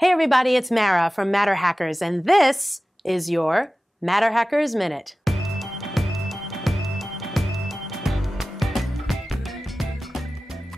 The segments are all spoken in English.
Hey everybody, it's Mara from Matter Hackers, and this is your Matter Hackers Minute.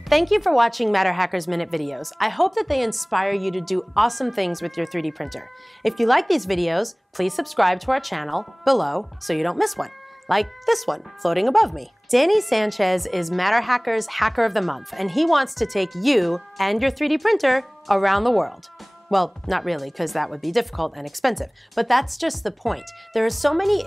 Thank you for watching Matter Hackers Minute videos. I hope that they inspire you to do awesome things with your 3D printer. If you like these videos, please subscribe to our channel below so you don't miss one, like this one floating above me. Danny Sanchez is Matter Hackers Hacker of the Month, and he wants to take you and your 3D printer around the world. Well, not really, because that would be difficult and expensive. But that's just the point. There are so many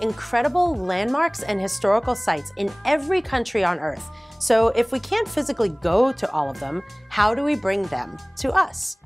incredible landmarks and historical sites in every country on Earth. So if we can't physically go to all of them, how do we bring them to us?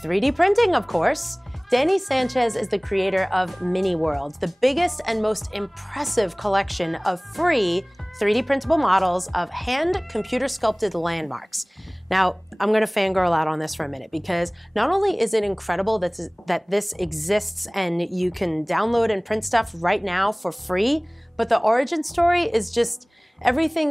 3D printing, of course. Danny Sanchez is the creator of Mini World, the biggest and most impressive collection of free 3D printable models of hand computer sculpted landmarks. Now, I'm going to fangirl out on this for a minute because not only is it incredible that, that this exists and you can download and print stuff right now for free, but the origin story is just everything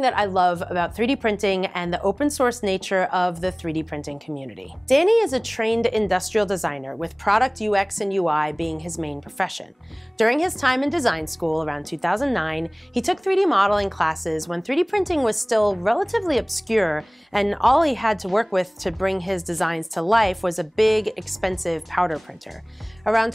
that I love about 3D printing and the open source nature of the 3D printing community. Danny is a trained industrial designer with product UX and UI being his main profession. During his time in design school around 2009, he took 3D modeling classes when 3D printing was still relatively obscure and all he had to work with to bring his designs to life was a big, expensive powder printer. Around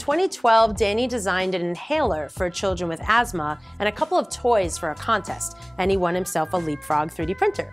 2012, Danny designed an inhaler for children with asthma and a couple of toys for a contest, and he won himself a Leapfrog 3D printer.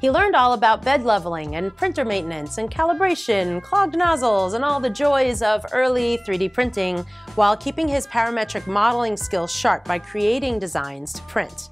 He learned all about bed leveling and printer maintenance and calibration, clogged nozzles, and all the joys of early 3D printing while keeping his parametric modeling skills sharp by creating designs to print.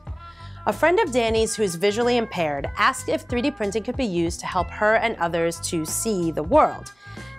A friend of Danny's who's visually impaired asked if 3D printing could be used to help her and others to see the world.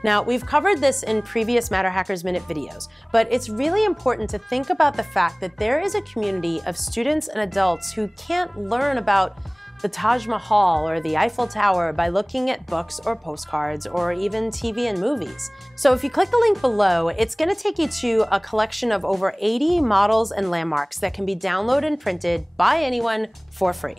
Now, we've covered this in previous Matter Hackers Minute videos, but it's really important to think about the fact that there is a community of students and adults who can't learn about the Taj Mahal or the Eiffel Tower by looking at books or postcards or even TV and movies. So if you click the link below, it's going to take you to a collection of over 80 models and landmarks that can be downloaded and printed by anyone for free.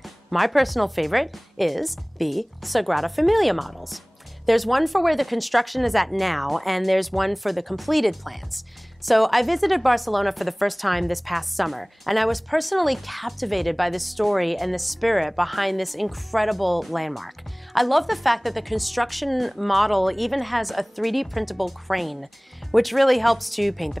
My personal favorite is the Sagrada Familia models. There's one for where the construction is at now, and there's one for the completed plans. So I visited Barcelona for the first time this past summer, and I was personally captivated by the story and the spirit behind this incredible landmark. I love the fact that the construction model even has a 3D printable crane, which really helps to paint the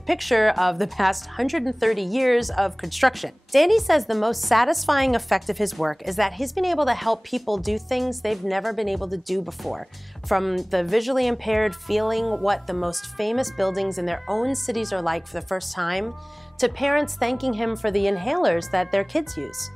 picture of the past 130 years of construction. Danny says the most satisfying effect of his work is that he's been able to help people do things they've never been able to do before, from the visually impaired feeling what the most famous buildings in their own cities are like for the first time, to parents thanking him for the inhalers that their kids use.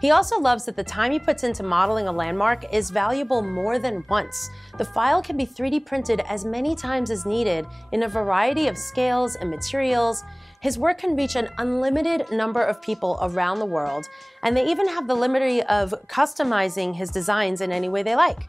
He also loves that the time he puts into modeling a landmark is valuable more than once. The file can be 3D printed as many times as needed in a variety of scales and materials. His work can reach an unlimited number of people around the world, and they even have the liberty of customizing his designs in any way they like.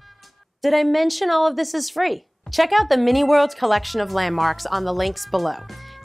Did I mention all of this is free? Check out the Mini World collection of landmarks on the links below.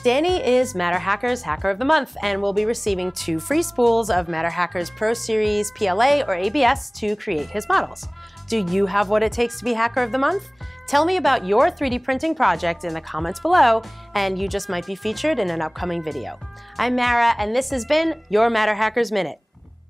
Danny is Matter Hackers Hacker of the Month and will be receiving two free spools of Matter Hackers Pro Series PLA or ABS to create his models. Do you have what it takes to be Hacker of the Month? Tell me about your 3D printing project in the comments below, and you just might be featured in an upcoming video. I'm Mara, and this has been your Matter Hackers Minute.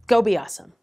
Go be awesome.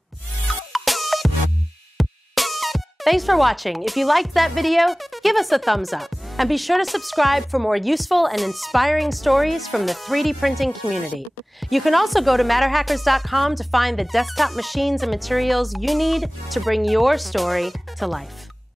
Thanks for watching. If you liked that video, give us a thumbs up. And be sure to subscribe for more useful and inspiring stories from the 3D printing community. You can also go to matterhackers.com to find the desktop machines and materials you need to bring your story to life.